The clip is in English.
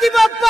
ಪ್ರತಿಪಪ್ಪ